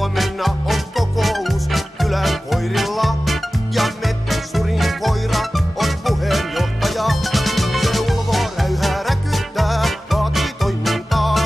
Huomenna on kokous kylän koirilla ja Meppi Surin koira on puheenjohtaja. Se ulvoo räyhää räkyttää, vaatii toimintaa.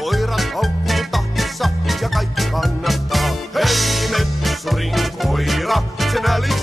Koirat haukkuu tahtissa ja kaikki kannattaa. Hei Meppi Surin koira, sen älyt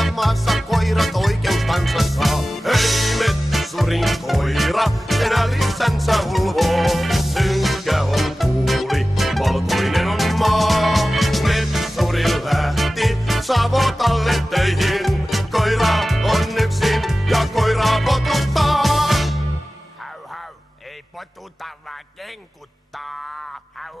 tuta va jengkuttaa. Au.